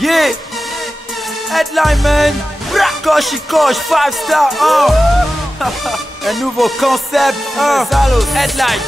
Yeah. Headline man. Coche coche, 5 star. Un nouveau concept. Headline.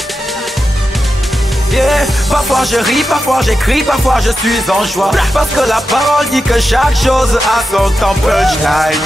Yeah. Parfois je ris, parfois j'écris, parfois je suis en joie Parce que la parole dit que chaque chose a son temps punchline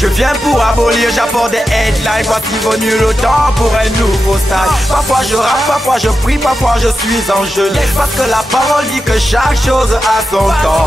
Je viens pour abolir, j'apporte des headlines. Voici venu le temps pour un nouveau style Parfois je rappe, parfois je prie, parfois je suis en jeu Parce que la parole dit que chaque chose a son temps.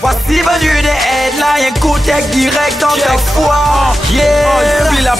Voici venu des headlines, un coup tech direct dans ta foi Yeah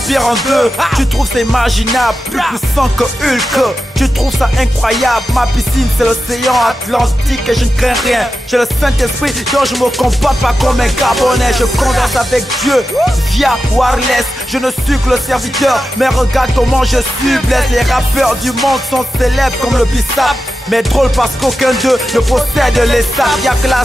Pierre en deux, tu trouves c'est imaginable Plus puissant que Hulk. Tu trouves ça incroyable. Ma piscine c'est l'océan Atlantique et je ne crains rien. J'ai le Saint-Esprit donc je me comporte pas comme un carbonais Je converse avec Dieu via wireless. Je ne suis que le serviteur Mais regarde comment je suis blesse Les rappeurs du monde sont célèbres comme le bissap mais drôle parce qu'aucun d'eux ne possède les sables. Y'a que la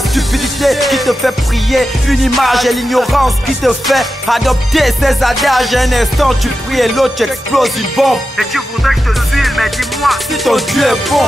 stupidité qui te fait prier. Une image et l'ignorance qui te fait adopter ces adages. Un instant tu pries et l'autre tu exploses une bombe. Et tu voudrais que je te suive mais dis-moi si ton Dieu est bon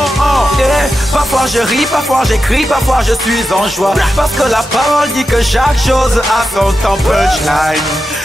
Parfois je ris, parfois j'écris, parfois je suis en joie. Parce que la parole dit que chaque chose a son temps. Punchline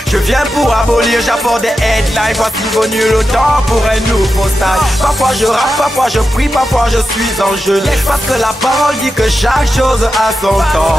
Je viens pour abolir, j'apporte des headlines. Voici venu le temps pour un nouveau style Parfois je rappe, parfois je prie, parfois je suis en jeu. Parce que la parole dit que chaque chose a son temps.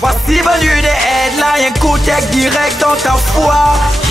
Voici venu des headlines, un coup direct dans ta foi.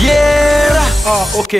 Yeah. Oh ok,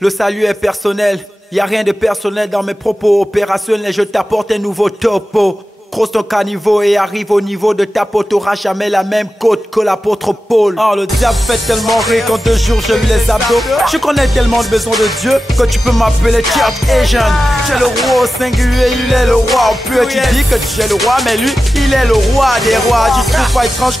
le salut est personnel. Y a rien de personnel dans mes propos opérationnels, je t'apporte un nouveau topo. Crosse ton caniveau et arrive au niveau de ta peau, t'auras jamais la même côte que l'apôtre Paul. Oh, le diable fait tellement rire qu'en deux jours je vis les abdos. Je connais tellement de besoins de Dieu que tu peux m'appeler Church Asian. Tu es le roi au singulier, il est le roi au pur. Tu dis que tu es le roi, mais lui, il est le roi des rois. Tu trouves pas étrange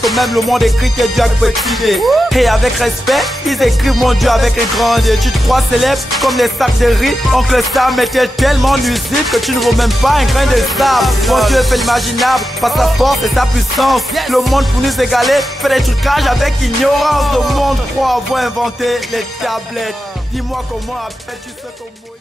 que même le monde écrit que Dieu a Et avec respect, ils écrivent mon Dieu avec un grand D. Tu te crois célèbre comme les sacs de riz? Oncle Sam était tellement nuisible que tu ne vaux même pas un grain de sable? Mon Dieu fait imaginable par sa force et sa puissance. Le monde pour nous égaler fait des trucages avec ignorance. Le monde croit avoir inventé les tablettes. Dis-moi comment appelles-tu ce mot